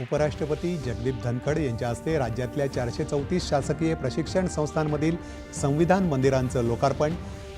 उपराष्ट्रपती जगदीप धनखड यांच्या हस्ते राज्यातल्या चारशे चौतीस शासकीय प्रशिक्षण संस्थांमधील संविधान मंदिरांचं लोकार्पण.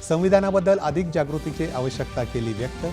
संविधानाबद्दल अधिक जागृतीची आवश्यकता केली व्यक्त.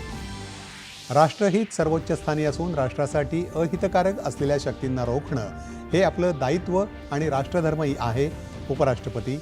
राष्ट्रहित सर्वोच्च स्थानी असून राष्ट्रासाठी अहितकारक असलेल्या शक्तींना रोखणं हे आपलं दायित्व आणि राष्ट्रधर्मही आहे उपराष्ट्रपती.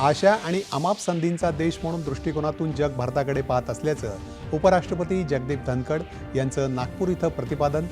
आशा आणि अमाप संधींचा देश म्हणून दृष्टिकोनातून जग भारताकडे पाहत असल्याचं उपराष्ट्रपती जगदीप धनखड यांचं नागपूर इथं प्रतिपादन.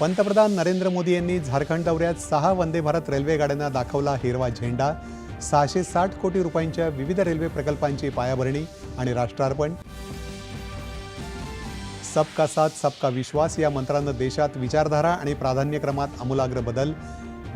पंतप्रधान नरेंद्र मोदी यांनी झारखंड दौऱ्यात सहा वंदे भारत रेल्वे गाड्यांना दाखवला हिरवा झेंडा सहाशे साठ कोटी रुपयांच्या विविध रेल्वे प्रकल्पांची पायाभरणी आणि राष्ट्रार्पण. सबका साथ सबका विश्वास या मंत्रानं देशात विचारधारा आणि प्राधान्यक्रमात आमूलाग्र बदल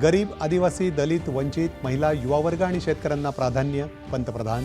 गरीब आदिवासी दलित वंचित महिला युवावर्ग आणि शेतकऱ्यांना प्राधान्य पंतप्रधान.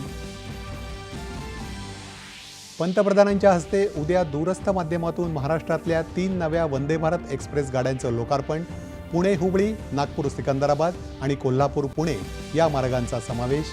पंतप्रधानांच्या हस्ते उद्या दूरस्थ माध्यमातून महाराष्ट्रातल्या तीन नव्या वंदे भारत एक्सप्रेस गाड्यांचं लोकार्पण पुणे हुबळी नागपूर सिकंदराबाद आणि कोल्हापूर पुणे या मार्गांचा समावेश.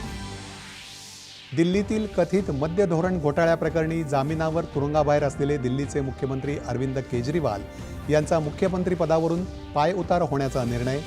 दिल्लीतील कथित मद्य धोरण घोटाळ्याप्रकरणी जामिनावर तुरुंगाबाहेर असलेले दिल्लीचे मुख्यमंत्री अरविंद केजरीवाल यांचा मुख्यमंत्रीपदावरून पायउतार होण्याचा निर्णय.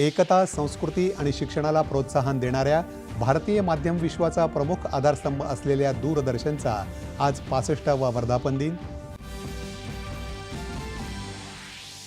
एकता संस्कृती आणि शिक्षणाला प्रोत्साहन देणाऱ्या भारतीय माध्यम विश्वाचा प्रमुख आधारस्तंभ असलेल्या दूरदर्शनचा आज पासष्टावा वर्धापन दिन.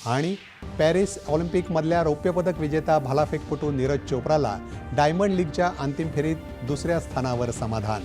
आणि पॅरिस ऑलिम्पिकमधल्या रौप्यपदक विजेता भालाफेकपटू नीरज चोप्राला डायमंड लीगच्या अंतिम फेरीत दुसऱ्या स्थानावर समाधान.